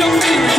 show me.